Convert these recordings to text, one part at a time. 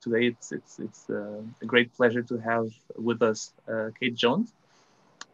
today it's it's it's uh, a great pleasure to have with us uh, Kate Jones,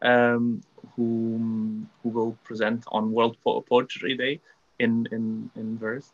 um, who who will present on World po Poetry Day in in in verse.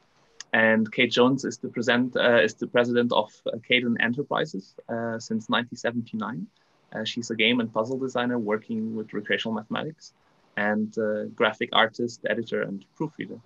And Kate Jones is the present uh, is the president of Kadon Enterprises uh, since 1979. Uh, she's a game and puzzle designer working with recreational mathematics, and graphic artist, editor, and proofreader.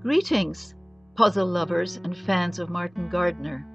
Greetings, puzzle lovers and fans of Martin Gardner.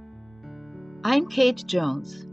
I'm Kate Jones.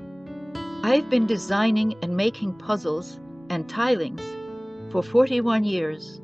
I've been designing and making puzzles and tilings for 41 years,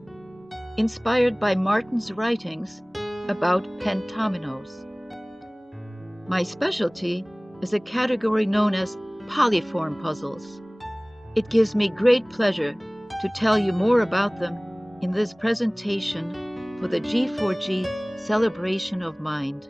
inspired by Martin's writings about pentominoes. My specialty is a category known as polyform puzzles. It gives me great pleasure to tell you more about them in this presentation for the G4G Celebration of Mind.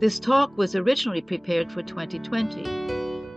This talk was originally prepared for 2020,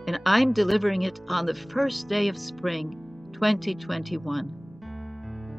and I'm delivering it on the first day of spring 2021.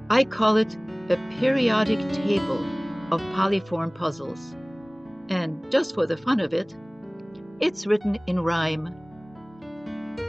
I call it a periodic table of polyform puzzles. And just for the fun of it, it's written in rhyme.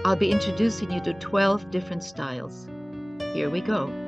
I'll be introducing you to 12 different styles. Here we go.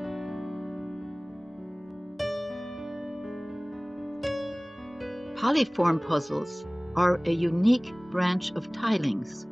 Polyform puzzles are a unique branch of tilings,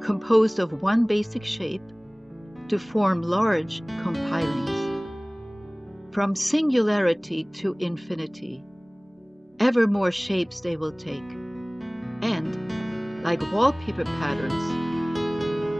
composed of one basic shape to form large compilings. From singularity to infinity, ever more shapes they will take, and, like wallpaper patterns,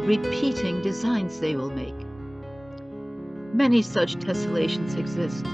repeating designs they will make. Many such tessellations exist,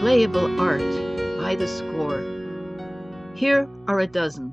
playable art by the score here are a dozen.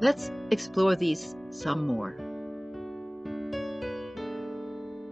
Let's explore these some more.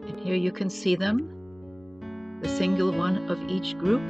And here you can see them, the single one of each group.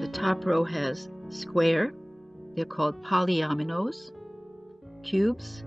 The top row has square, they're called polyominoes, cubes,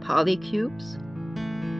polycubes,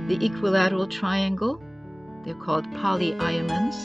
the equilateral triangle, they're called polyiamonds,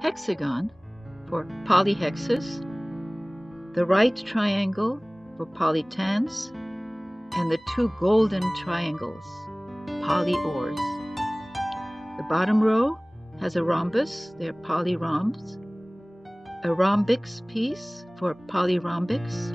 hexagon for polyhexes, the right triangle for polytans, and the two golden triangles, polyores. The bottom row has a rhombus, they're polyrhombs, a rhombics piece for polyrombiks,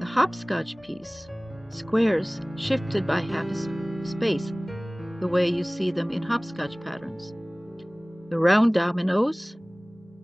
the hopscotch piece, squares shifted by half space, the way you see them in hopscotch patterns. The round dominoes,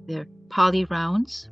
they're polyrounds,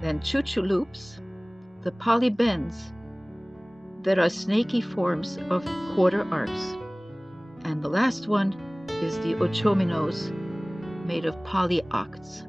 then choo-choo loops, the polybends that are snaky forms of quarter arcs. And the last one is the ochominos made of polyocts.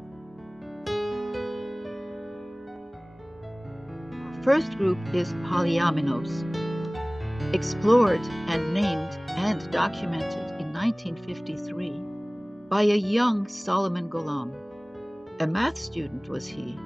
First group is polyominoes, explored and named and documented in 1953 by a young Solomon Golomb. A math student was he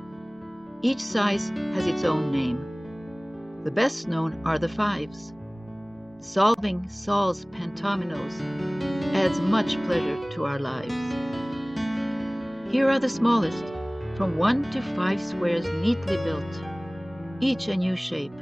each size has its own name. The best known are the fives. Solving Sol's pentominoes adds much pleasure to our lives. Here are the smallest, from one to five squares neatly built, each a new shape.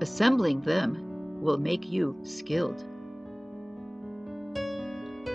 Assembling them will make you skilled.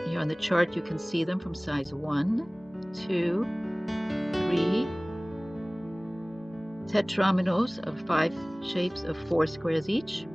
Here on the chart you can see them from size 1, 2, 3, tetrominoes of five shapes of four squares each,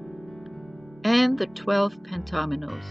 and the 12 pentominoes.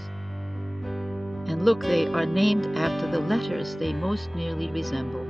And look, they are named after the letters they most nearly resemble.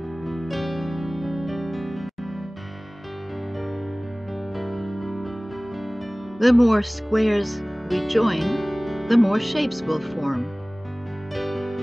The more squares we join, the more shapes will form.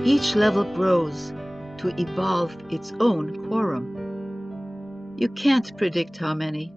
Each level grows to evolve its own quorum. You can't predict how many.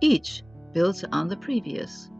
Each builds on the previous.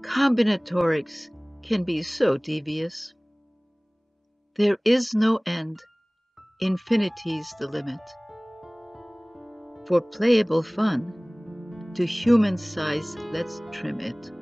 Combinatorics can be so devious. There is no end. Infinity's the limit. For playable fun, to human size, let's trim it.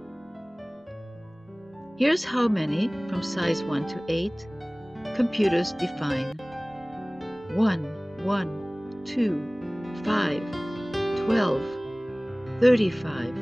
Here's how many, from size 1 to 8, computers define. 1, 1, 2, 5, 12, 35,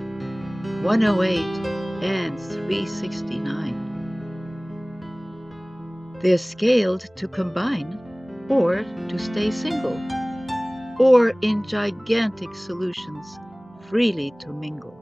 108, and 369. They're scaled to combine or to stay single, or in gigantic solutions freely to mingle.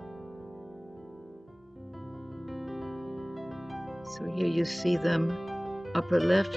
So here you see them upper left,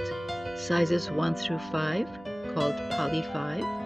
sizes 1 through 5, called poly 5.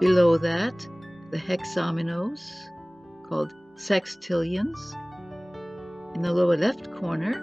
Below that, the hexaminos, called sextillions. In the lower left corner,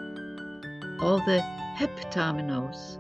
all the heptaminos.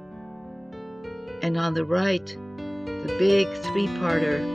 And on the right, the big three-parter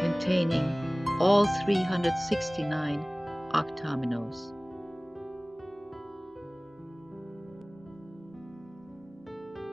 containing all 369 octaminos.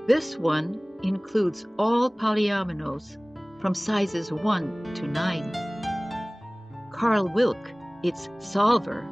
This one includes all polyaminos from sizes 1 to 9. Carl Wilk, its solver,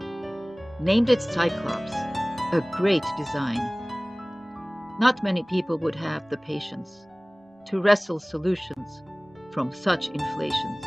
named it Cyclops, a great design. Not many people would have the patience to wrestle solutions from such inflations.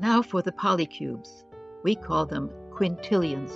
Now for the polycubes. We call them quintillions.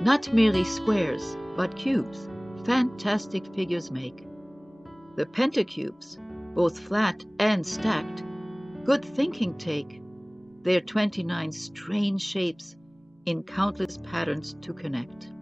Not merely squares, but cubes, fantastic figures make. The pentacubes, both flat and stacked, good thinking take, their 29 strange shapes in countless patterns to connect.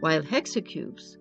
While hexacubes,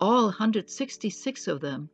all 166 of them,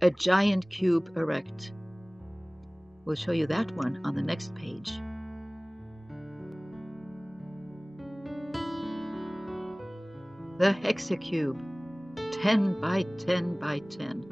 a giant cube erect. We'll show you that one on the next page. The hexacube, 10 by 10 by 10.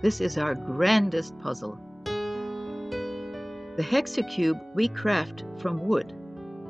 This is our grandest puzzle. The hexacube we craft from wood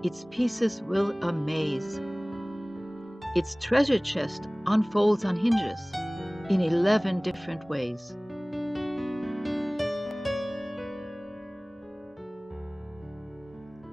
its pieces will amaze. Its treasure chest unfolds on hinges in 11 different ways.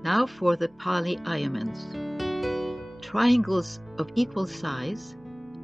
Now for the polyiamonds. Triangles of equal size,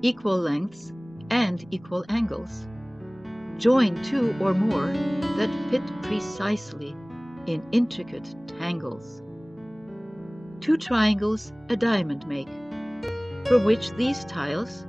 equal lengths, and equal angles. Join two or more that fit precisely in intricate tangles. Two triangles a diamond make, from which these tiles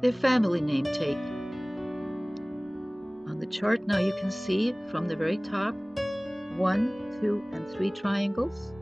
their family name take. On the chart now you can see from the very top one, two, and three triangles.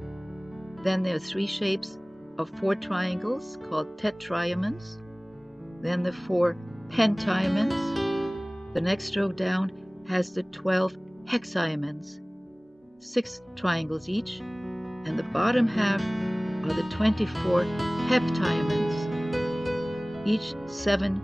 Then there are three shapes of four triangles called tetraiamins. Then the four pentaiamins. The next row down has the 12 hexaiamins, six triangles each, and the bottom half are the 24 heptaiamins, each seven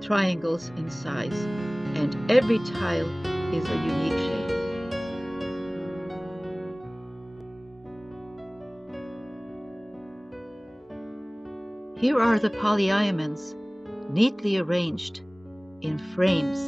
triangles in size, and every tile is a unique shape. Here are the polyiamonds, neatly arranged in frames.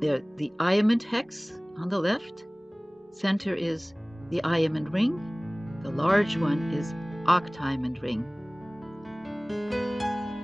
They're the iamond hex on the left, Center is the iamond ring. The large one is octiamond ring.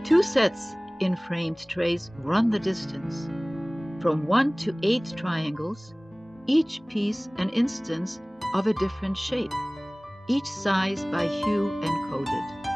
Two sets in framed trays run the distance. From one to eight triangles, each piece an instance of a different shape, each size by hue and coded,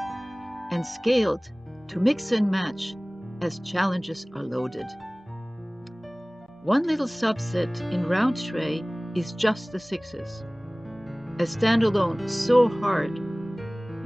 and scaled to mix and match as challenges are loaded. One little subset in round tray is just the sixes. A standalone so hard,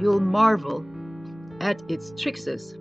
you'll marvel at its trickses.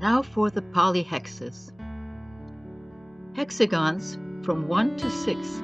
Now for the polyhexes. Hexagons from 1 to 6,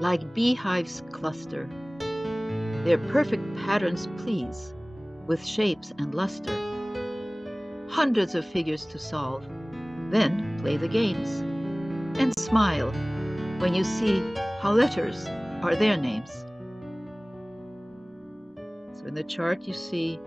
like beehives cluster. Their perfect patterns please, with shapes and luster. Hundreds of figures to solve, then play the games. And smile when you see how letters are their names. So in the chart you see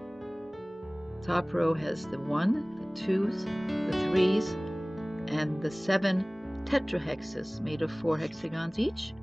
top row has the 1, the 2s, the 3s, and the 7 tetrahexes made of 4 hexagons each.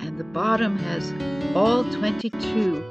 And the bottom has all 22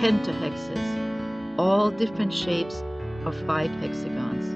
pentahexes all different shapes of five hexagons.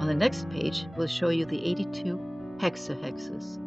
On the next page, we'll show you the 82 hexahexes.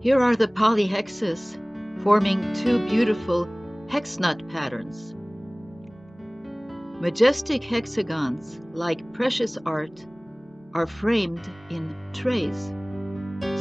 Here are the polyhexes forming two beautiful hex nut patterns. Majestic hexagons, like precious art, are framed in trays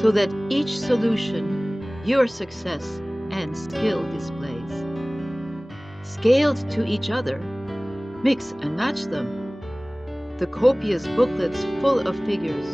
so that each solution, your success and skill displays. Scaled to each other, mix and match them. The copious booklets full of figures.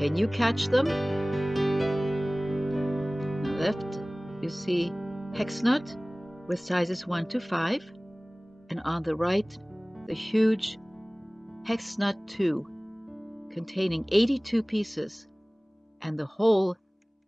Can you catch them? left, you see hex nut with sizes 1 to 5, and on the right, the huge hex nut 2 containing 82 pieces, and the hole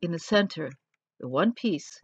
in the center, the one piece,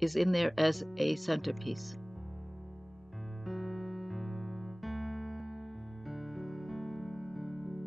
is in there as a centerpiece.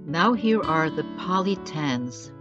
Now here are the polytans.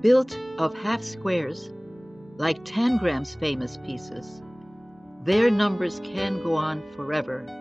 Built of half squares like Tangram's famous pieces. Their numbers can go on forever.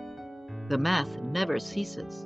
The math never ceases.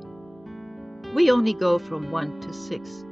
We only go from 1 to 6.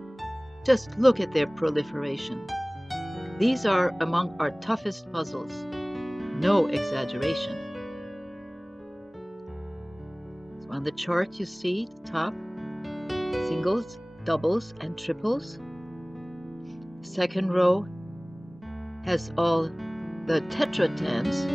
Just look at their proliferation. These are among our toughest puzzles. No exaggeration. So on the chart you see the top, singles, doubles, and triples. Second row, has all the tetratans,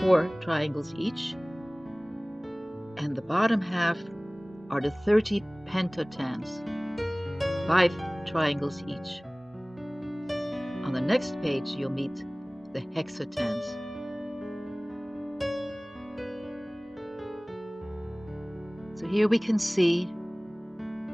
four triangles each, and the bottom half are the 30 pentatans, five triangles each. On the next page, you'll meet the hexatans. So here we can see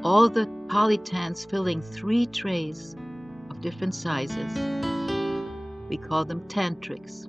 all the polytans filling three trays of different sizes. We call them tantrics.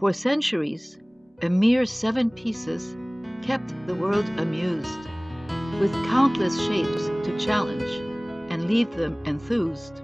For centuries, a mere seven pieces kept the world amused, with countless shapes to challenge and leave them enthused.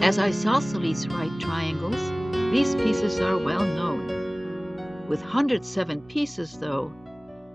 As isosceles right triangles, these pieces are well known. With 107 pieces, though,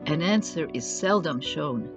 an answer is seldom shown.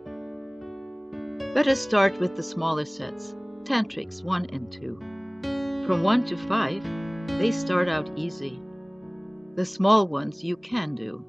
Better start with the smaller sets, tantrics 1 and 2. From 1 to 5, they start out easy. The small ones you can do.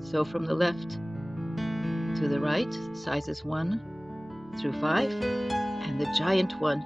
So from the left to the right, sizes 1 through 5, and the giant one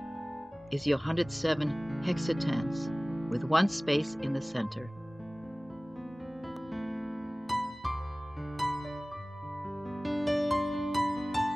is your 107 hexatans with one space in the center.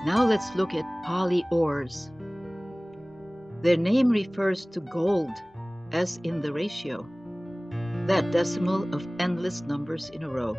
Now let's look at polyores. Their name refers to gold, as in the ratio, that decimal of endless numbers in a row.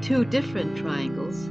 Two different triangles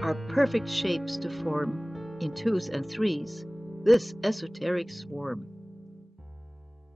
are perfect shapes to form in twos and threes this esoteric swarm.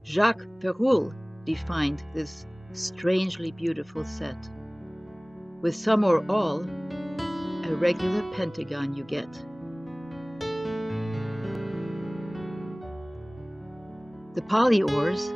Jacques Peroule defined this strangely beautiful set. With some or all, a regular pentagon you get. The polyores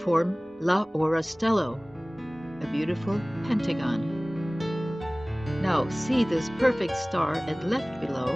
form La Stello, a beautiful pentagon. Now see this perfect star at left below,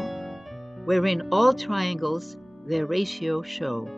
wherein all triangles their ratio show.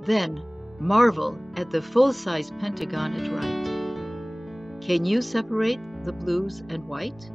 Then marvel at the full-size pentagon at right. Can you separate the blues and white?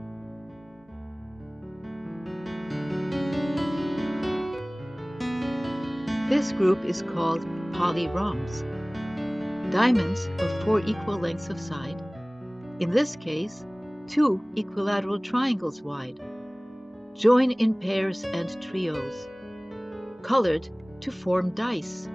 This group is called polyrhombs, diamonds of four equal lengths of side, in this case, two equilateral triangles wide, join in pairs and trios, colored to form dice.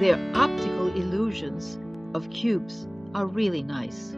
Their optical illusions of cubes are really nice.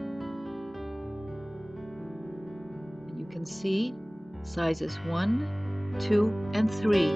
You can see sizes 1, 2, and 3,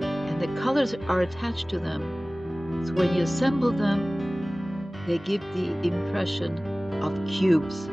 and the colors are attached to them. So when you assemble them, they give the impression of cubes.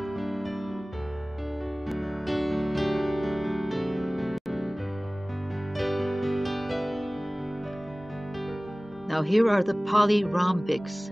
Now here are the polyrombiks.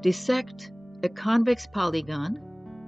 Dissect a convex polygon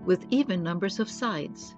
with even numbers of sides,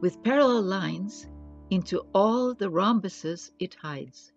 with parallel lines into all the rhombuses it hides,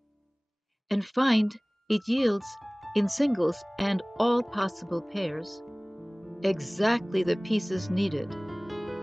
and find it yields in singles and all possible pairs exactly the pieces needed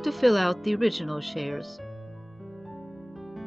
to fill out the original shares.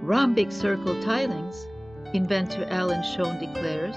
Rhombic circle tilings, inventor Alan Schoen declares,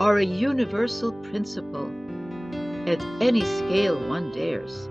are a universal principle at any scale one dares.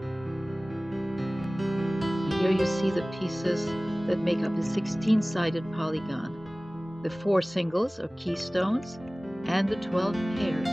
Here you see the pieces that make up a 16-sided polygon, the four singles or keystones, and the 12 pairs.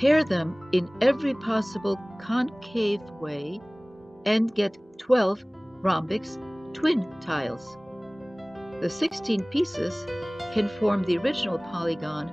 Pair them in every possible concave way and get 12 rhombics twin tiles. The 16 pieces can form the original polygon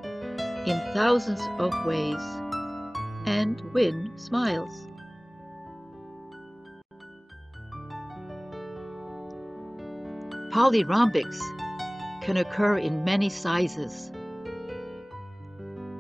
in thousands of ways and win smiles. Polyrombiks can occur in many sizes.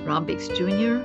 Rhombics Junior,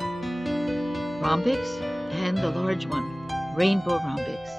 rhombics, and the large one, rainbow rhombics.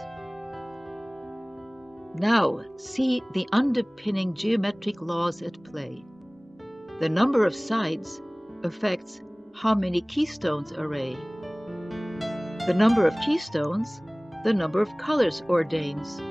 Now see the underpinning geometric laws at play. The number of sides affects how many keystones array. The number of keystones, the number of colors ordains.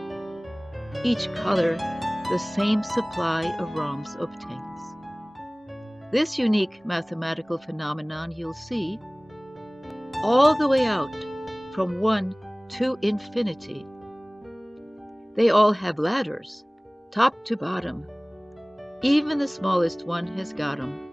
Each color the same supply of rhombs obtains. This unique mathematical phenomenon you'll see all the way out from 1 to infinity. They all have ladders, top to bottom. Even the smallest one has got 'em.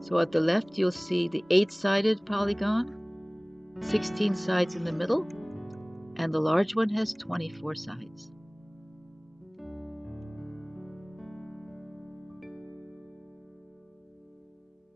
So at the left, you'll see the eight-sided polygon, 16 sides in the middle, and the large one has 24 sides.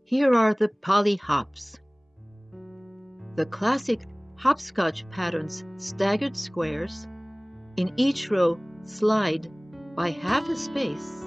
Here are the polyhops. The classic hopscotch pattern's staggered squares in each row slide by half a space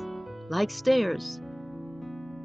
like stairs.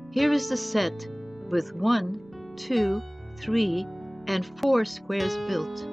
Here is the set with one, two, three, and four squares built.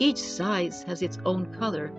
Each size has its own color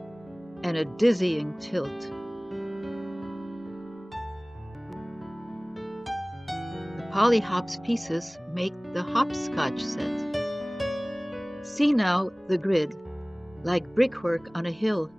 and a dizzying tilt. Polyhops pieces make the hopscotch set. See now the grid, like brickwork on a hill,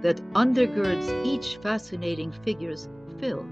that undergirds each fascinating figure's fill.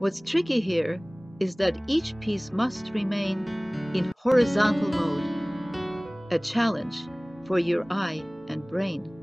What's tricky here is that each piece must remain in horizontal mode, a challenge for your eye and brain.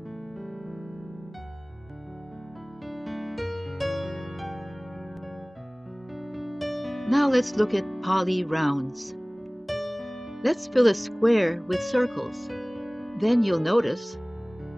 Let's look at poly rounds. Let's fill a square with circles. Then you'll notice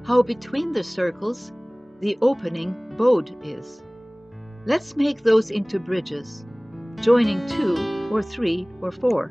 how between the circles the opening bowed is. Let's make those into bridges joining two or three or four.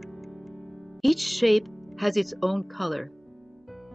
Each shape has its own color,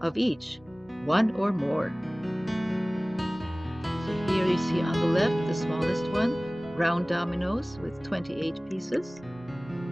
of each, one or more. So here you see on the left, the smallest one, round dominoes with 28 pieces.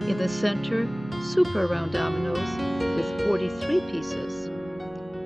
In the center, super round dominoes with 43 pieces.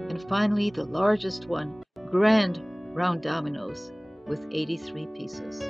And finally, the largest one, grand round dominoes with 83 pieces.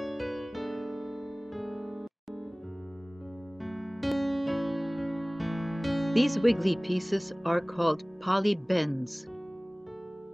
These wiggly pieces are called polybends.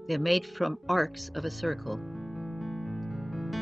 They're made from arcs of a circle.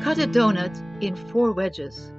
Cut a donut in four wedges.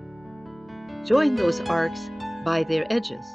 Join those arcs by their edges.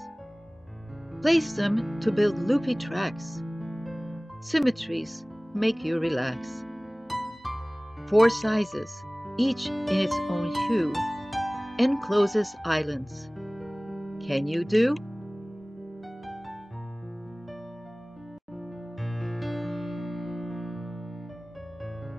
Place them to build loopy tracks. Symmetries make you relax. Four sizes, each in its own hue, encloses islands. Can you do?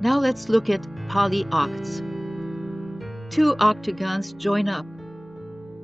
Now let's look at polyocts. Two octagons join up,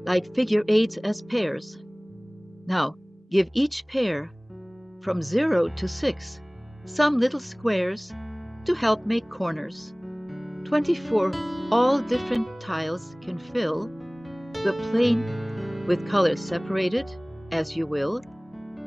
like figure eights as pairs. Now, give each pair, from 0 to 6, some little squares to help make corners. 24 all different tiles can fill the plane with colors separated, as you will,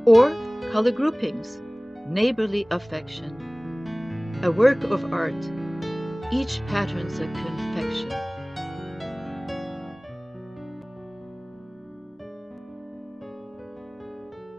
or color groupings, neighborly affection. A work of art, each pattern's a confection.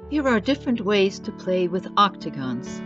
Here are different ways to play with octagons.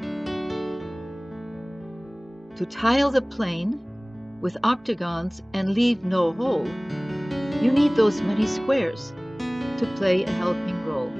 To tile the plane with octagons and leave no hole, you need those many squares to play a helping role.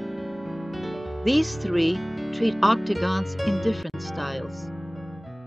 These three treat octagons in different styles,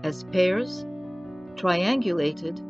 as pairs, triangulated,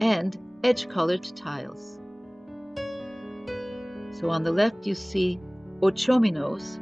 and edge-colored tiles. So on the left you see ochominos,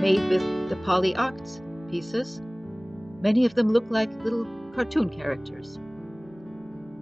made with the polyoct pieces. Many of them look like little cartoon characters.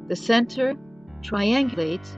The center triangulates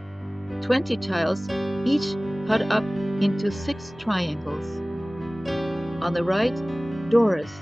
20 tiles, each cut up into six triangles. On the right, Doris,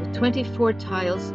with 24 tiles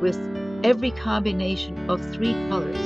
with every combination of three colors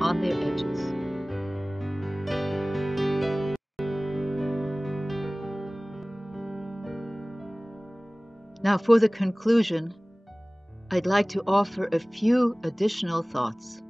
on their edges. Now for the conclusion, I'd like to offer a few additional thoughts.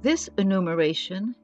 This enumeration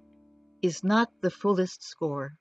is not the fullest score.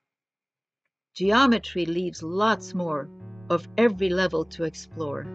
Geometry leaves lots more of every level to explore.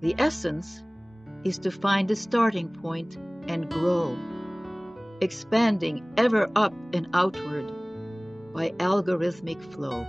The essence is to find a starting point and grow, expanding ever up and outward by algorithmic flow.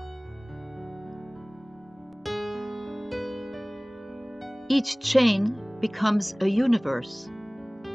Each chain becomes a universe,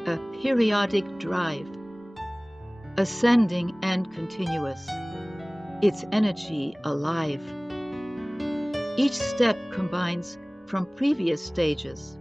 a periodic drive, ascending and continuous, its energy alive. Each step combines from previous stages,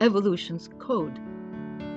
evolution's code,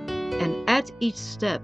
and at each step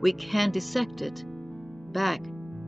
we can dissect it back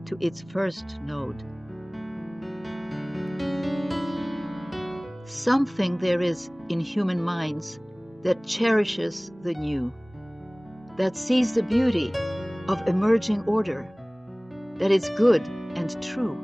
to its first node. Something there is in human minds that cherishes the new, that sees the beauty of emerging order, that is good and true.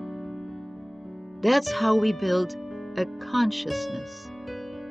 That's how we build a consciousness,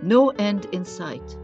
no end in sight,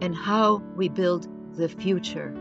and how we build the future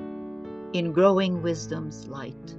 in growing wisdom's light.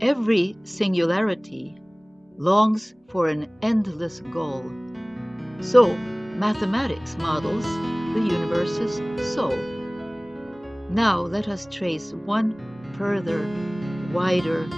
Every singularity longs for an endless goal. So, mathematics models the universe's soul. Now let us trace one further, wider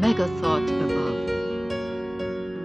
mega thought above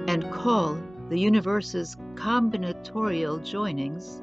and call the universe's combinatorial joinings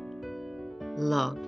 love.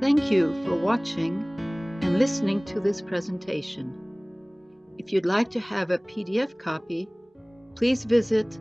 Thank you for watching and listening to this presentation. If you'd like to have a PDF copy, please visit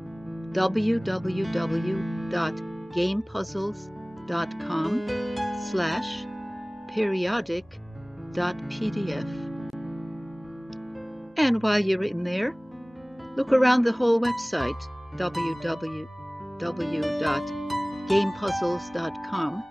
www.gamepuzzles.com slash periodic.pdf. And while you're in there, look around the whole website, www.gamepuzzles.com,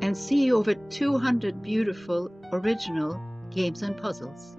and see over 200 beautiful original games and puzzles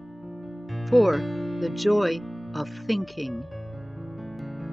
for the joy of thinking.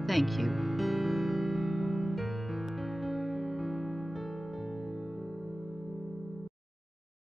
Thank you.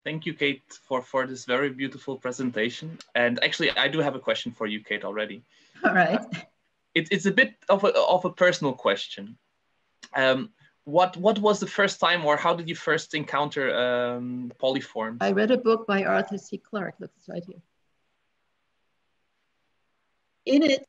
Thank you, Kate, for, for this very beautiful presentation. And actually, I do have a question for you, Kate, already. All right. It, it's a bit of a, of a personal question. Um, what what was the first time or how did you first encounter um, polyforms? I read a book by Arthur C. Clarke. Look, it's right here. In it,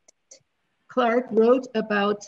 Clarke wrote about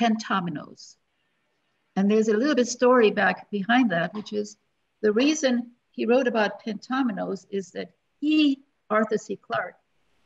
pentominoes. And there's a little bit story back behind that, which is the reason he wrote about pentominoes is that he, Arthur C. Clarke,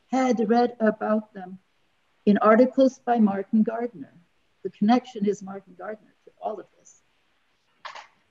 had read about them in articles by Martin Gardner. The connection is Martin Gardner to all of this.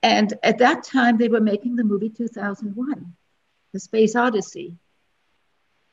And at that time, they were making the movie 2001, The Space Odyssey.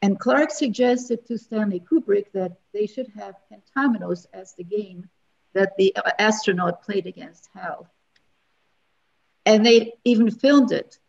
And Clarke suggested to Stanley Kubrick that they should have Pentominoes as the game that the astronaut played against Hal. And they even filmed it.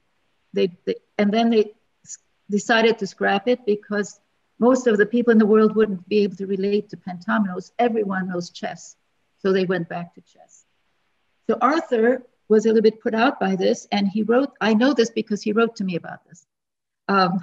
They, they, and then they decided to scrap it because most of the people in the world wouldn't be able to relate to Pentominoes. Everyone knows chess. So they went back to chess. So Arthur was a little bit put out by this, and he wrote, I know this because he wrote to me about this. Um,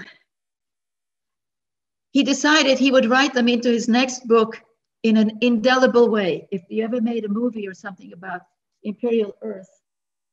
he decided he would write them into his next book in an indelible way. If you ever made a movie or something about Imperial Earth,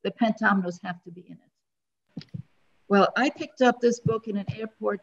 the Pentominoes have to be in it. Well, I picked up this book in an airport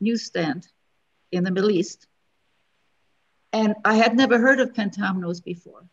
newsstand in the Middle East, and I had never heard of Pentominoes before.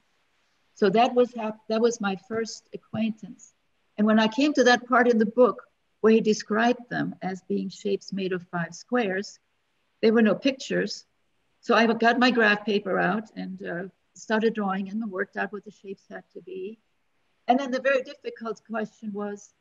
So that was how, that was my first acquaintance. And when I came to that part in the book where he described them as being shapes made of five squares, there were no pictures. So I got my graph paper out and uh, started drawing and worked out what the shapes had to be. And then the very difficult question was,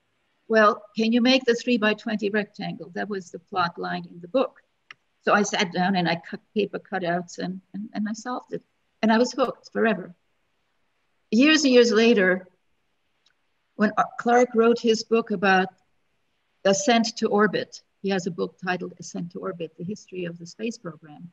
well, can you make the three by 20 rectangle? That was the plot line in the book. So I sat down and I cut paper cutouts and, and, and I solved it. And I was hooked forever years and years later, when Clarke wrote his book about ascent to orbit, he has a book titled Ascent to Orbit, the history of the space program.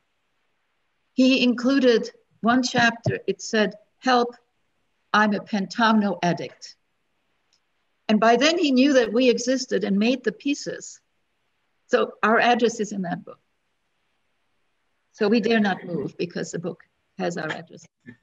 He included one chapter, it said, help, I'm a pentomino addict. And by then he knew that we existed and made the pieces. So our address is in that book. So we dare not move because the book has our address.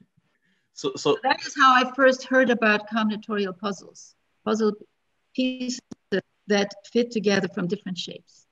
So, so that is how I first heard about combinatorial puzzles, puzzle pieces that fit together from different shapes.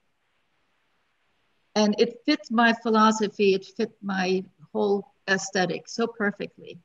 And it fit my philosophy, it fit my whole aesthetic so perfectly.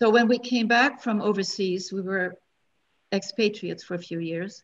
So when we came back from overseas, we were expatriates for a few years.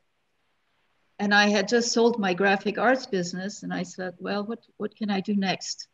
And I had just sold my graphic arts business. And I said, well, what, what can I do next?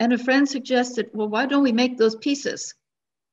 And a friend suggested, well, why don't we make those pieces?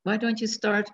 Why don't you start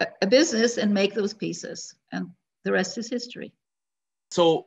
a, a business and make those pieces? And the rest is history. So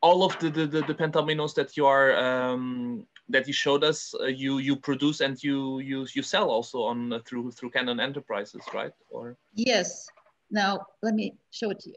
all of the, the, the, the pentominoes that you are um, that you showed us, uh, you you produce and you you you sell also on uh, through through Kadon Enterprises, right? Or yes. Now let me show it to you.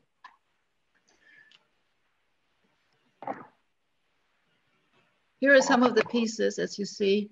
Here are some of the pieces, as you see.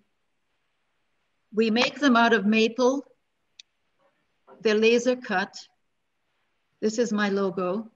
We make them out of maple. They're laser cut. This is my logo.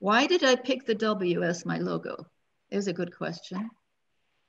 Why did I pick the W as my logo? Is a good question.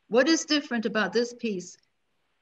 What is different about this piece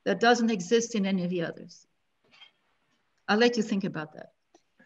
that doesn't exist in any of the others? I'll let you think about that.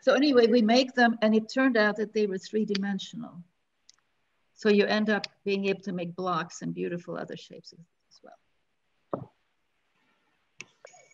So anyway, we make them and it turned out that they were three-dimensional. So you end up being able to make blocks and beautiful other shapes. As well.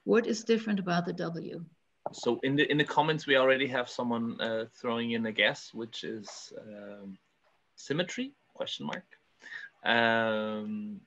What is different about the W? So in the in the comments, we already have someone uh, throwing in a guess, which is um, symmetry? Question mark. Um,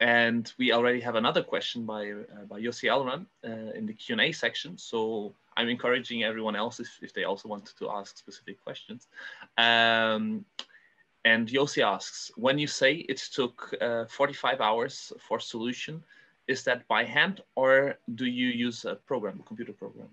and we already have another question by uh, by Yossi Alran uh, in the Q and A section. So I'm encouraging everyone else if, if they also want to ask specific questions. Um, and Yossi asks, when you say it took uh, 45 hours for solution, is that by hand or do you use a program, a computer program?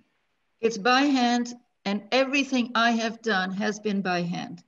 It's by hand and everything I have done has been by hand.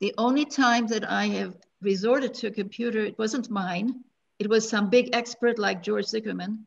The only time that I have resorted to a computer, it wasn't mine. It was some big expert like George Sicherman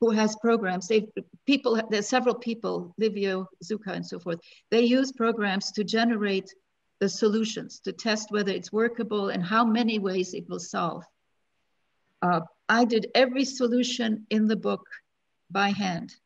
who has programs. They people, there's several people, Livio, Zucca, and so forth. They use programs to generate the solutions, to test whether it's workable and how many ways it will solve. Uh, I did every solution in the book by hand.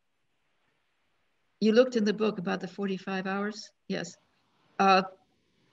You looked in the book about the 45 hours? Yes. Uh,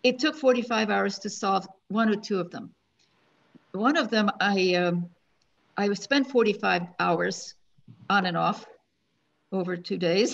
it took 45 hours to solve one or two of them. One of them, I, um, I spent 45 hours on and off over two days.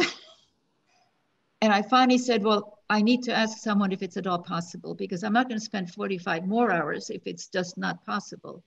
and I finally said, well, I need to ask someone if it's at all possible because I'm not going to spend 45 more hours if it's just not possible.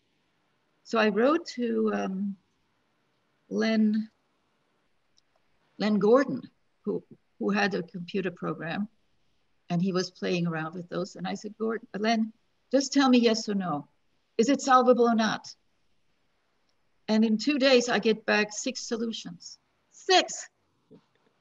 So I wrote to um, Len, Len Gordon, who, who had a computer program, and he was playing around with those. And I said, Gordon, Len, just tell me yes or no. Is it solvable or not? And in two days, I get back six solutions. Six!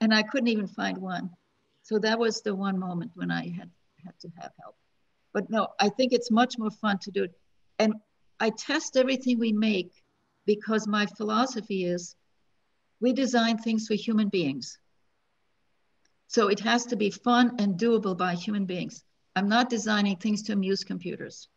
And I couldn't even find one. So that was the one moment when I had, had to have help. But no, I think it's much more fun to do it. And I test everything we make because my philosophy is we design things for human beings. So it has to be fun and doable by human beings. I'm not designing things to amuse computers.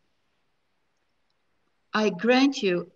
I grant you,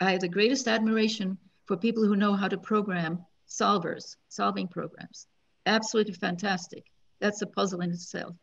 I have the greatest admiration for people who know how to program solvers, solving programs. Absolutely fantastic. That's a puzzle in itself.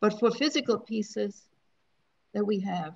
But for physical pieces that we have,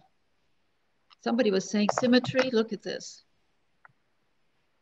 somebody was saying symmetry, look at this.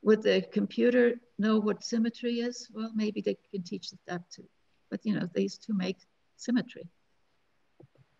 Would the computer know what symmetry is? Well, maybe they can teach that too. But you know, these two make symmetry.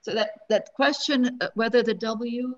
So that, that question, uh, whether the W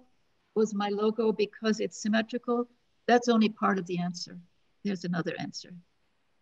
was my logo because it's symmetrical, that's only part of the answer. There's another answer.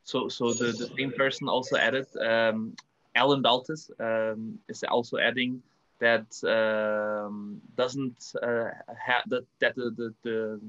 So, so the, the same person also added, um, Alan Daltis um, is also adding that um, doesn't uh, have that, that the, the, the,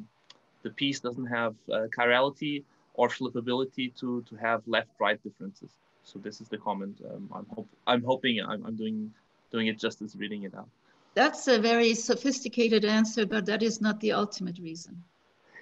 the, piece doesn't have uh, chirality or flippability to, to have left-right differences. So this is the comment. Um, I'm, hope, I'm hoping I'm, I'm doing, doing it justice reading it out. That's a very sophisticated answer, but that is not the ultimate reason.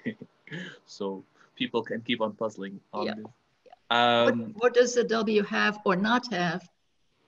so people can keep on puzzling on yeah. this. Yeah. Um, what, what, does the W have or not have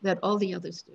that all the others do?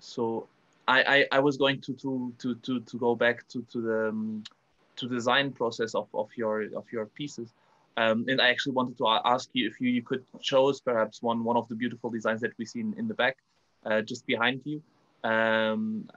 So I, I, I was going to, to, to, to, to go back to, to the um, to design process of, of your of your pieces. Um, and I actually wanted to ask you if you, you could us perhaps one one of the beautiful designs that we see in, in the back, uh, just behind you um,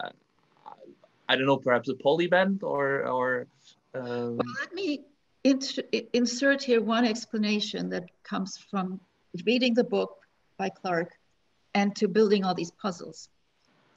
I don't know, perhaps a polybend or, or um... well, let me insert here one explanation that comes from reading the book by Clarke and to building all these puzzles.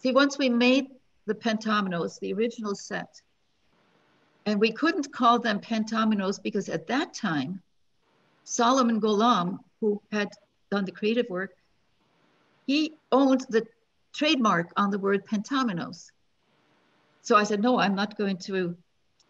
See, once we made the pentominoes, the original set, and we couldn't call them pentominoes because at that time, Solomon Golomb, who had done the creative work, he owned the trademark on the word pentominoes. So I said, no, I'm not going to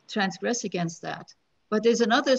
transgress against that. But there's another,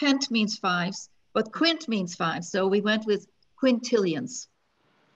pent means fives, but quint means five. So we went with quintillions.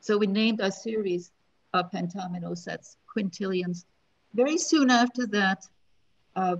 So we named our series of pentomino sets quintillions. Very soon after that, uh,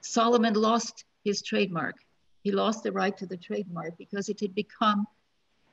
Solomon lost his trademark. He lost the right to the trademark because it had become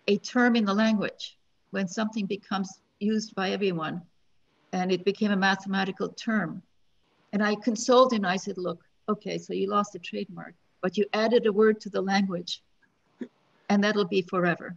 a term in the language. When something becomes used by everyone. And it became a mathematical term. And I consoled him. I said, look, okay, so you lost the trademark, but you added a word to the language and that'll be forever.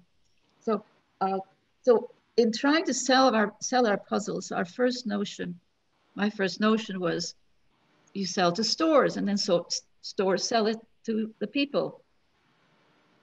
So, uh, so in trying to sell our, sell our puzzles, our first notion, my first notion was you sell to stores and then so stores sell it to the people.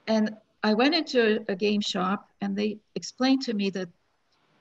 And I went into a game shop and they explained to me that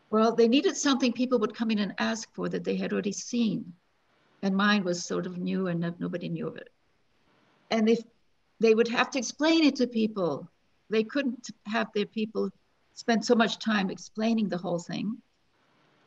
well, they needed something people would come in and ask for that they had already seen. And mine was sort of new and nobody knew of it. And if they would have to explain it to people, they couldn't have their people spend so much time explaining the whole thing.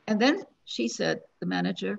And then she said, the manager,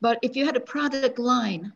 but if you had a product line,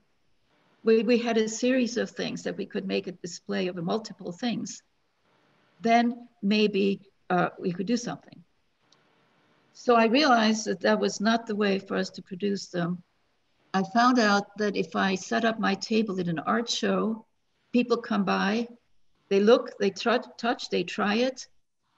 we, we had a series of things that we could make a display of multiple things, then maybe uh, we could do something. So I realized that that was not the way for us to produce them. I found out that if I set up my table at an art show, people come by, they look, they touch, they try it,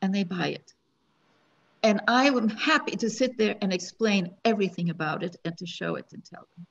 and they buy it. And I am happy to sit there and explain everything about it and to show it and tell them.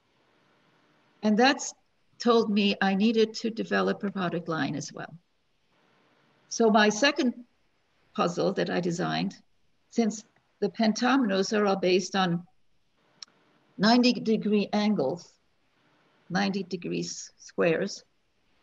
And that's told me I needed to develop a product line as well. So my second puzzle that I designed, since the pentominoes are all based on 90 degree angles, 90 degrees squares.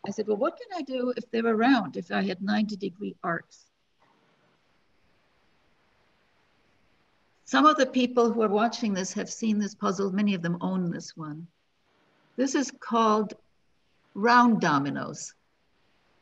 I said, well, what can I do if they were round, if I had 90 degree arcs? Some of the people who are watching this have seen this puzzle. Many of them own this one. This is called round dominoes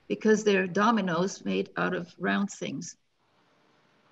because they're dominoes made out of round things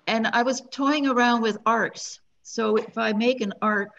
and I was toying around with arcs. So if I make an arc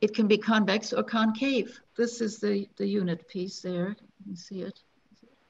it can be convex or concave. This is the, the unit piece there. You can see it.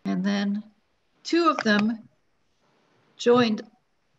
And then two of them joined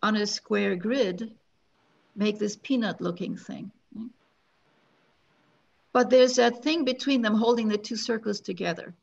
on a square grid make this peanut looking thing. But there's that thing between them holding the two circles together.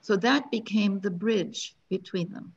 So that became the bridge between them.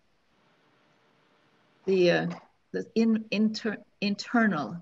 The, uh, the in, inter, internal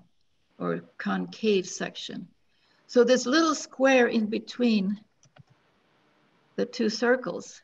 or concave section. So this little square in between the two circles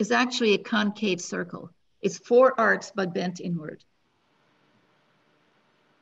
is actually a concave circle. It's four arcs but bent inward.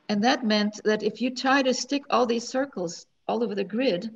And that meant that if you try to stick all these circles all over the grid,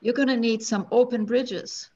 you're going to need some open bridges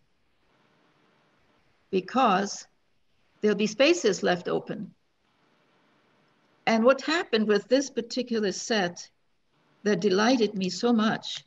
because there'll be spaces left open. And what happened with this particular set that delighted me so much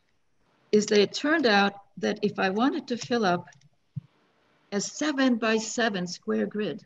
is that it turned out that if I wanted to fill up a seven by seven square grid,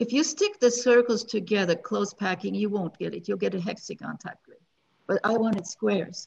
if you stick the circles together, close packing, you won't get it. You'll get a hexagon type grid. But I wanted squares.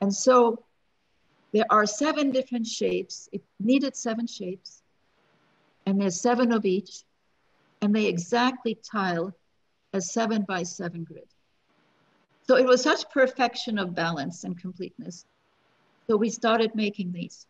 And so there are seven different shapes. It needed seven shapes. And there's seven of each. And they exactly tile a seven by seven grid. So it was such perfection of balance and completeness. So we started making these.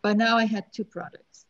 By now I had two products.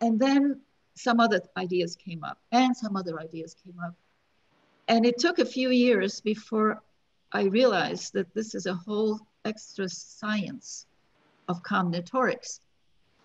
And then some other ideas came up and some other ideas came up. And it took a few years before I realized that this is a whole extra science of combinatorics.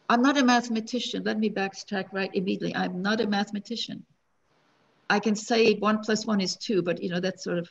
I'm not a mathematician. Let me backtrack right immediately. I'm not a mathematician. I can say one plus one is two, but you know, that's sort of,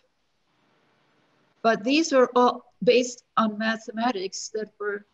but these are all based on mathematics that were,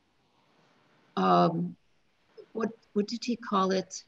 um, what, what did he call it?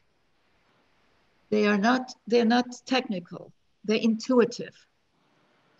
They are not, they're not technical, they're intuitive.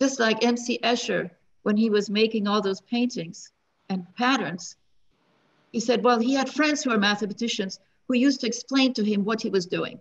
Just like M.C. Escher, when he was making all those paintings and patterns, he said, well, he had friends who are mathematicians who used to explain to him what he was doing.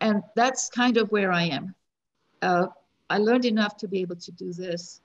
And that's kind of where I am. Uh, I learned enough to be able to do this.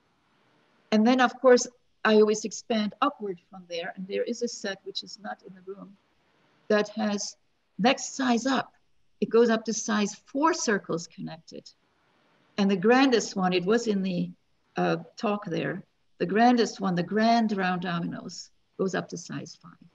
And then, of course, I always expand upward from there. And there is a set which is not in the room that has next size up it goes up to size four circles connected. And the grandest one, it was in the uh, talk there, the grandest one, the grand round dominoes, goes up to size five.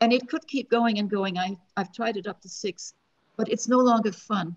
And it could keep going and going. I, I've tried it up to six, but it's no longer fun.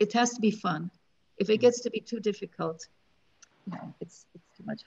It has to be fun. If it gets to be too difficult, it's, it's too much.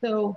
So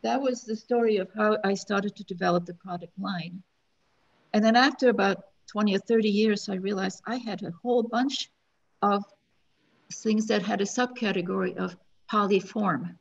that was the story of how I started to develop the product line. And then after about 20 or 30 years, I realized I had a whole bunch of things that had a subcategory of polyform,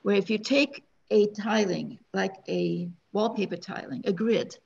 where if you take a tiling, like a wallpaper tiling, a grid,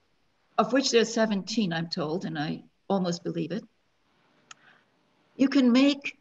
of which there's 17, I'm told, and I almost believe it, you can make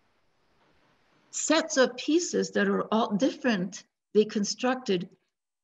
sets of pieces that are all differently constructed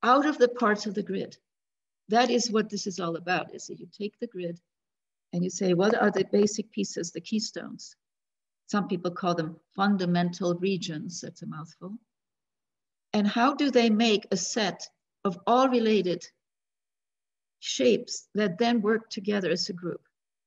out of the parts of the grid that is what this is all about, is that you take the grid and you say, what are the basic pieces, the keystones? Some people call them fundamental regions, that's a mouthful. And how do they make a set of all related shapes that then work together as a group?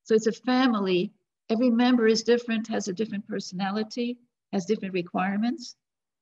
So it's a family, every member is different, has a different personality, has different requirements,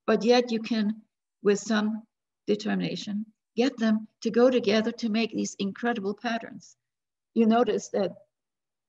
but yet you can, with some determination, get them to go together to make these incredible patterns. You notice that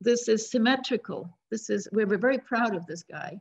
this is symmetrical. This is, we're, very proud of this guy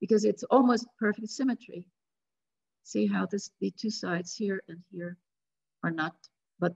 because it's almost perfect symmetry. See how this, the two sides here and here are not, but.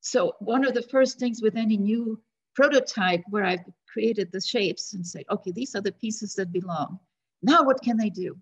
So one of the first things with any new prototype where I've created the shapes and say, okay, these are the pieces that belong. Now what can they do?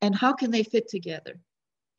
And how can they fit together?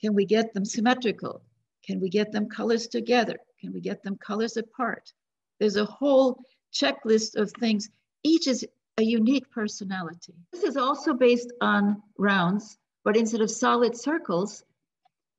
Can we get them symmetrical? Can we get them colors together? Can we get them colors apart? There's a whole checklist of things. Each is a unique personality. This is also based on rounds, but instead of solid circles,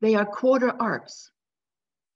they are quarter arcs.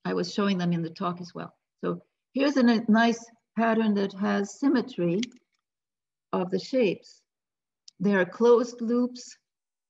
I was showing them in the talk as well. So here's a nice pattern that has symmetry of the shapes. There are closed loops,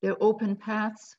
there are open paths.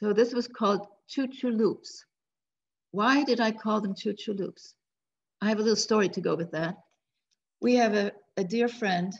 So this was called choo-choo loops. Why did I call them choo-choo loops? I have a little story to go with that. We have a, a dear friend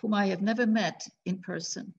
whom I have never met in person,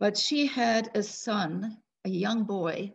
but she had a son, a young boy,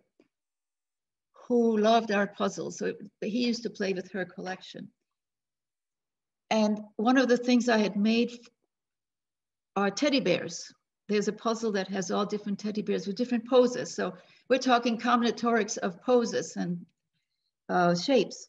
who loved our puzzles. So he used to play with her collection. And one of the things I had made are teddy bears. There's a puzzle that has all different teddy bears with different poses. So we're talking combinatorics of poses and uh, shapes.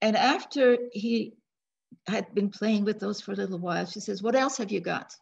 And after he had been playing with those for a little while, she says, What else have you got?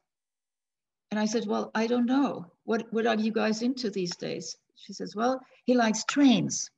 And I said, Well, I don't know. What, what are you guys into these days? She says, Well, he likes trains.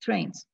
Trains.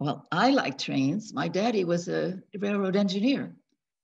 Well, I like trains. My daddy was a railroad engineer,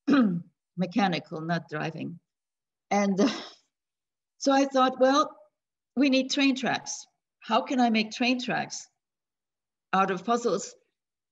mechanical, not driving. And uh, so I thought, well, we need train tracks. How can I make train tracks out of puzzles,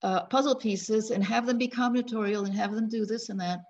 uh, puzzle pieces and have them be combinatorial and have them do this and that?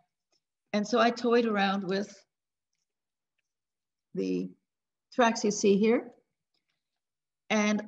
And so I toyed around with the tracks you see here. And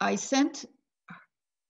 I sent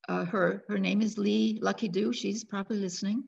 uh, her, her name is Lee Lucky Do. She's probably listening.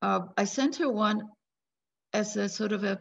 Uh, I sent her one as a sort of a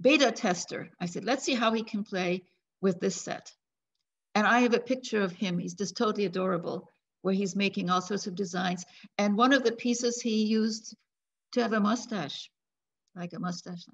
beta tester. I said, let's see how he can play with this set. And I have a picture of him. He's just totally adorable, where he's making all sorts of designs. And one of the pieces he used to have a mustache, like a mustache.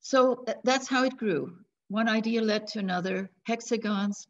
So uh, that's how it grew. One idea led to another, hexagons,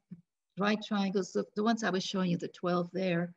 right triangles, the, the ones I was showing you, the 12 there,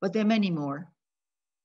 but there are many more.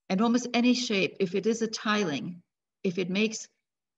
And almost any shape, if it is a tiling, if it makes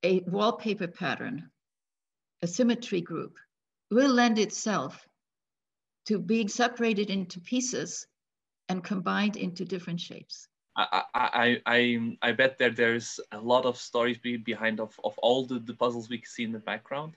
a wallpaper pattern, a symmetry group, will lend itself to being separated into pieces and combined into different shapes. I, I, I, I bet that there's a lot of stories behind of, of all the, the puzzles we see in the background.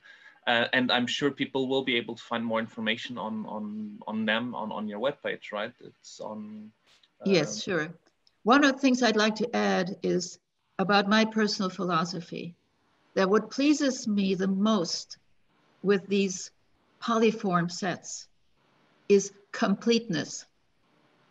Uh, and I'm sure people will be able to find more information on on on them on on your webpage, right? It's on. Yes, sure. One of the things I'd like to add is about my personal philosophy. That what pleases me the most with these polyform sets is completeness.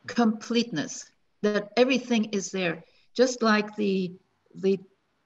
Completeness. That everything is there, just like the the,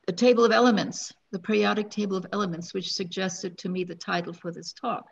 the table of elements the periodic table of elements, which suggested to me the title for this talk.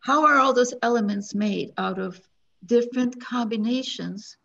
How are all those elements made out of different combinations?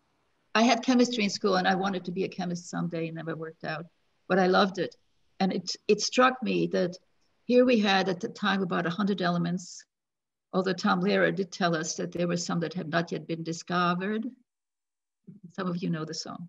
I had chemistry in school and I wanted to be a chemist someday, never worked out, but I loved it. And it, it struck me that here we had at the time about 100 elements, although Tom Lehrer did tell us that there were some that have not yet been discovered. Some of you know the song.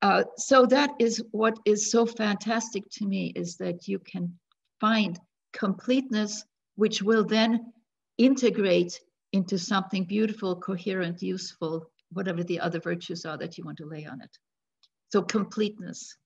Uh, so that is what is so fantastic to me is that you can find completeness, which will then integrate into something beautiful, coherent, useful, whatever the other virtues are that you want to lay on it. So completeness.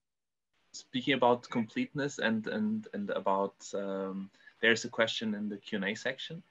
Speaking about completeness and and and about um, there's a question in the Q and A section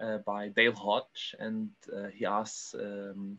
uh, by Dale Hodge, and uh, he asks. Um,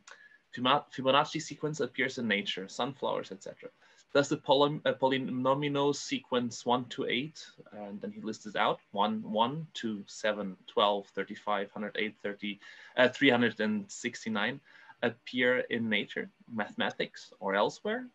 Fibonacci sequence appears in nature, sunflowers, etc. Does the poly, uh, polynomial sequence 1 to 8, and then he lists it out, 1, 1, 2, 7, 12, 35, 108, 30, uh, 369, appear in nature, mathematics, or elsewhere?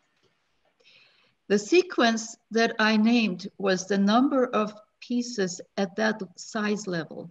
The sequence that I named was the number of pieces at that size level.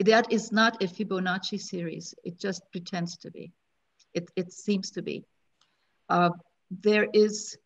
That is not a Fibonacci series. It just pretends to be. It, it seems to be. Uh, there is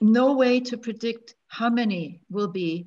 no way to predict how many will be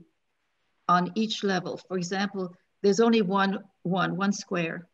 on each level. For example, there's only one, one, one square.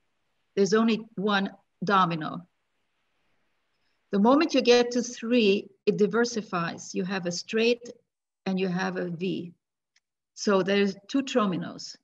There's only one domino. The moment you get to three, it diversifies. You have a straight and you have a V. So there's two trominos.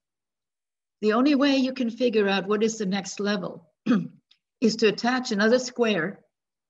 The only way you can figure out what is the next level is to attach another square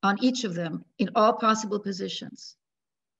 on each of them in all possible positions.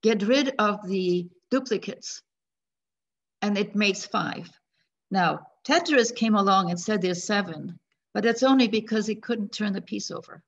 Get rid of the duplicates, and it makes five. Now, Tetris came along and said there's seven, but that's only because he couldn't turn the piece over.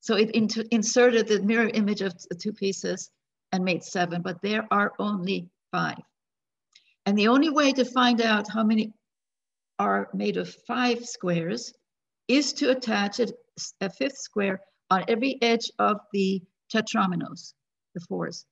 So it inserted the mirror image of the two pieces and made seven, but there are only five. And the only way to find out how many are made of five squares is to attach a, a fifth square on every edge of the tetrominoes, the fours.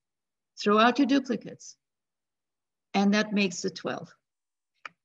Throw out your duplicates, and that makes the 12.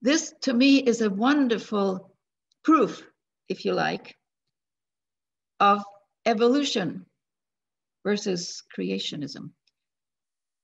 This, to me, is a wonderful proof, if you like, of evolution versus creationism.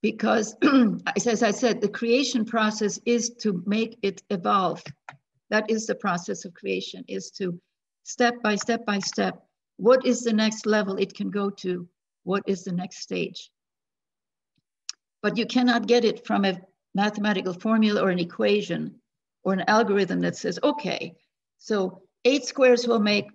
Because, as I said, the creation process is to make it evolve. That is the process of creation, is to step by step by step, what is the next level it can go to? What is the next stage? But you cannot get it from a mathematical formula or an equation or an algorithm that says, okay, so eight squares will make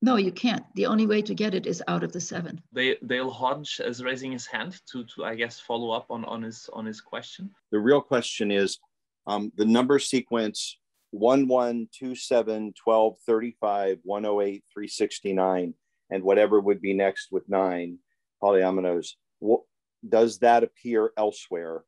no, you can't. The only way to get it is out of the seven. They, Dale Hodge is raising his hand to, to I guess, follow up on, on his on his question. The real question is um, the number sequence 1, 1, 2, 7, 12, 35, 108, 369, and whatever would be next with nine polyominoes. What, does that appear elsewhere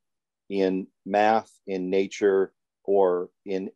in math, in nature, or in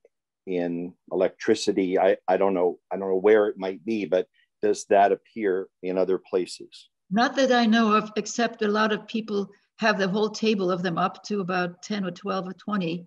in electricity. I, I don't know. I don't know where it might be, but does that appear in other places? Not that I know of, except a lot of people have the whole table of them up to about 10 or 12 or 20,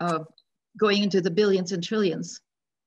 uh, going into the billions and trillions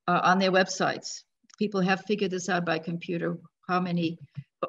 uh, on their websites. People have figured this out by computer, how many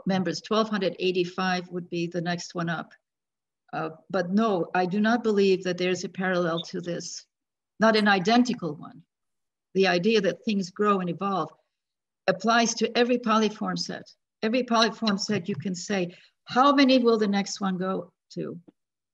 members, 1285 would be the next one up. Uh, but no, I do not believe that there's a parallel to this not an identical one. The idea that things grow and evolve applies to every polyform set. Every polyform set, you can say, how many will the next one go to?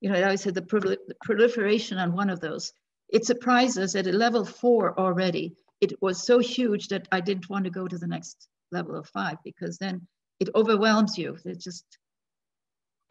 You know, I always said the, the proliferation on one of those. It surprised us at a level four already. It was so huge that I didn't want to go to the next level of five because then it overwhelms you. It just,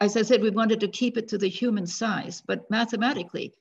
as I said, we wanted to keep it to the human size, but mathematically,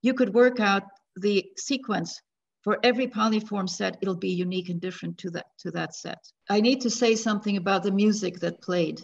you could work out the sequence for every polyform set, it'll be unique and different to that, to that set. I need to say something about the music that played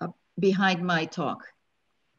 uh, behind my talk.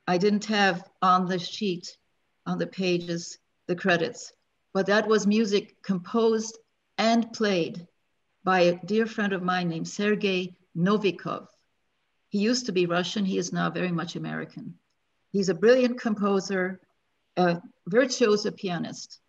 I didn't have on the sheet, on the pages, the credits, but that was music composed and played by a dear friend of mine named Sergei Novikov. He used to be Russian, he is now very much American. He's a brilliant composer, a virtuoso pianist.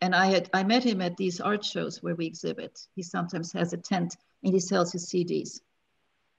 And I had I met him at these art shows where we exhibit. He sometimes has a tent and he sells his CDs.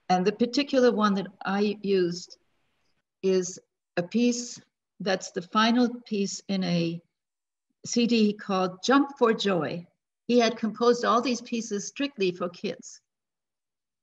And the particular one that I used is a piece that's the final piece in a CD called Jump for Joy. He had composed all these pieces strictly for kids.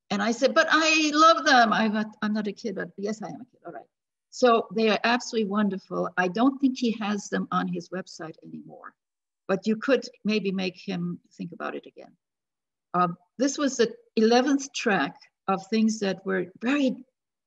And I said, but I love them. I'm not, I'm not a kid, but yes, I am a kid. All right. So they are absolutely wonderful. I don't think he has them on his website anymore, but you could maybe make him think about it again. Uh, this was the 11th track of things that were very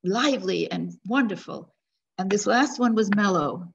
lively and wonderful. And this last one was mellow,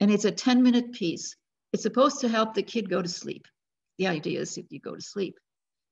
and it's a 10 minute piece. It's supposed to help the kid go to sleep. The idea is if you go to sleep.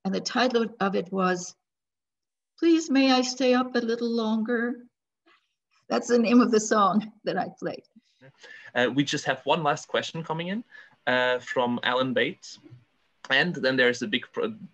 And the title of it was, Please May I Stay Up a Little Longer? That's the name of the song that I played. Uh, we just have one last question coming in uh, from Alan Bates. And then there's a big,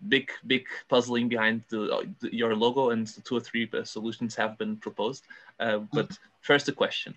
big, big puzzling behind the, the, your logo, and two or three uh, solutions have been proposed. Uh, but mm -hmm. first, a question: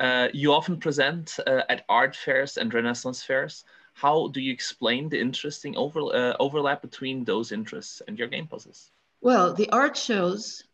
uh, You often present uh, at art fairs and Renaissance fairs. How do you explain the interesting over, overlap between those interests and your game puzzles? Well, the art shows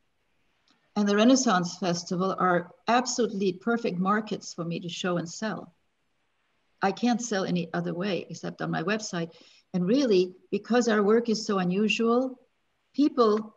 and the Renaissance Festival are absolutely perfect markets for me to show and sell. I can't sell any other way except on my website. And really, because our work is so unusual, people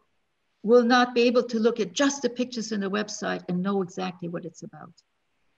will not be able to look at just the pictures in the website and know exactly what it's about.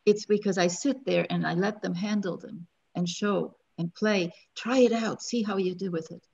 It's because I sit there and I let them handle them and show and play, try it out, see how you do with it.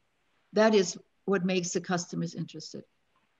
That is what makes the customers interested.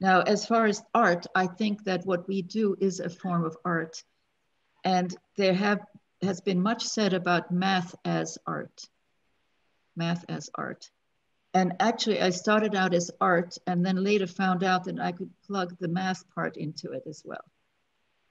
Now, as far as art, I think that what we do is a form of art. And there have has been much said about math as art. Math as art. And actually, I started out as art and then later found out that I could plug the math part into it as well.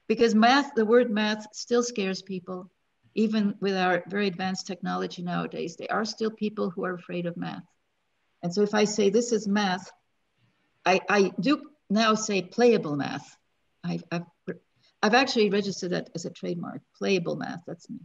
Because math, the word math still scares people, even with our very advanced technology nowadays. There are still people who are afraid of math. And so if I say this is math, I, I do now say playable math. I've, I've, I've actually registered that as a trademark, playable math, that's me.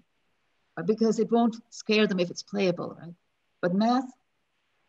Uh, because it won't scare them if it's playable, right? But math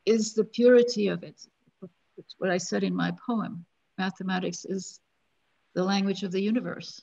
is the purity of it. It's what I said in my poem. Mathematics is the language of the universe.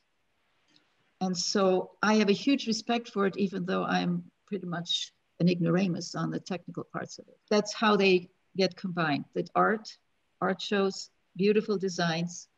And so I have a huge respect for it, even though I'm pretty much an ignoramus on the technical parts of it. That's how they get combined. That art, art shows beautiful designs,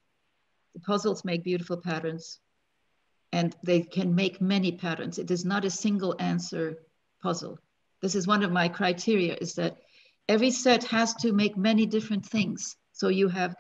the puzzles make beautiful patterns, and they can make many patterns. It is not a single answer puzzle. This is one of my criteria is that every set has to make many different things. So you have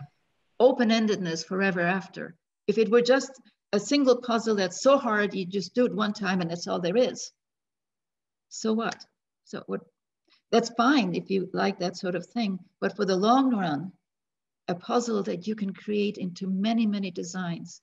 open-endedness forever after. If it were just a single puzzle that's so hard, you just do it one time and that's all there is. So what? So what? That's fine if you like that sort of thing. But for the long run, a puzzle that you can create into many, many designs.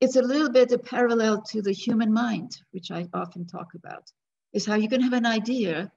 It's a little bit a parallel to the human mind, which I often talk about, is how you can have an idea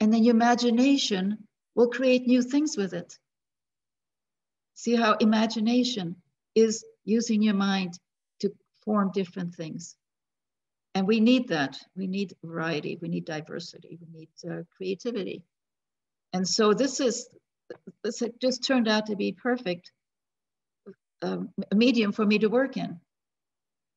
and then your imagination will create new things with it. See how imagination is using your mind to form different things. And we need that. We need variety. We need diversity. We need uh, creativity. And so this is, this just turned out to be perfect um, medium for me to work in.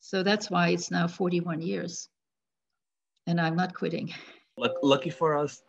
So that's why it's now 41 years and I'm not quitting. Lucky for us.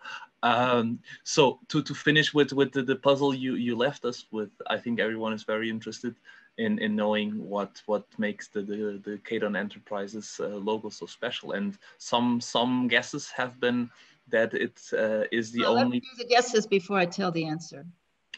Um, so to, to finish with, with the, the, puzzle you, you left us with, I think everyone is very interested in, in knowing what, what makes the, the, the Kadon Enterprises uh, logo so special. And some, some guesses have been that it uh, is the well, only- Let me do the guesses before I tell the answer.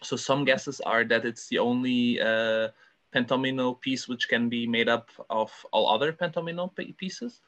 So some guesses are that it's the only uh, pentomino piece which can be made up of all other pentomino pieces.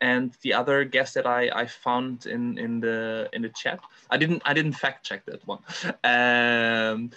And the other guess that I, I found in, in the in the chat, I didn't I didn't fact check that one. Um,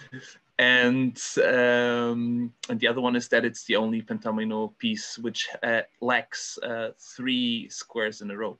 and um, and the other one is that it's the only pentomino piece which uh, lacks uh, three squares in a row.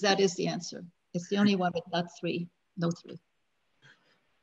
That is the answer. It's the only one with not three, no three.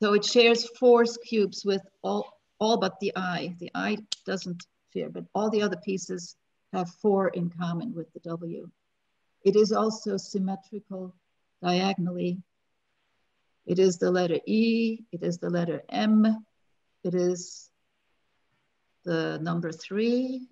So it shares four cubes with all all but the eye. The eye doesn't share, but all the other pieces have four in common with the W. It is also symmetrical diagonally. It is the letter E, it is the letter M, it is the number three,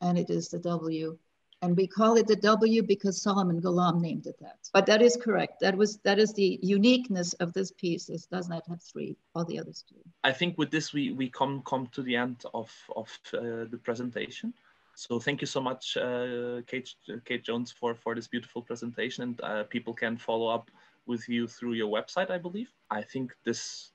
and it is the W. And we call it the W because Solomon Golomb named it that. But that is correct. That was that is the uniqueness of this piece. It does not have three. All the others do. I think with this we we come come to the end of of uh, the presentation. So thank you so much, uh, Kate, Kate Jones, for, for this beautiful presentation. And uh, people can follow up with you through your website, I believe. I think this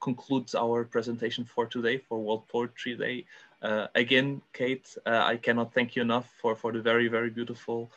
concludes our presentation for today for World Poetry Day. Uh, again, Kate, uh, I cannot thank you enough for, for the very, very beautiful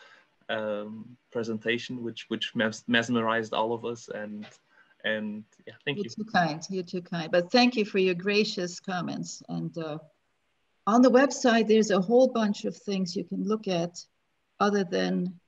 um, presentation, which which mes mesmerized all of us. And and yeah, thank You're you. You're too kind. You're too kind. But thank you for your gracious comments and. Uh, on the website, there's a whole bunch of things you can look at other than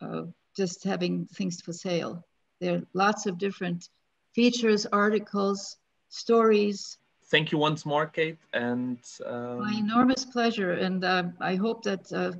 uh, just having things for sale. There are lots of different features, articles, stories. Thank you once more, Kate. And um... my enormous pleasure. And uh, I hope that uh,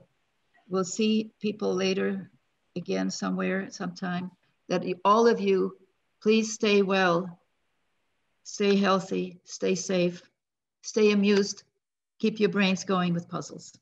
we'll see people later again somewhere, sometime. That you, all of you, please stay well, stay healthy, stay safe, stay amused, keep your brains going with puzzles.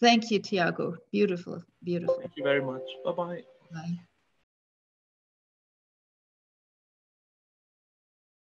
Thank you, Tiago. Beautiful, beautiful. Thank you very much. Bye-bye. Bye.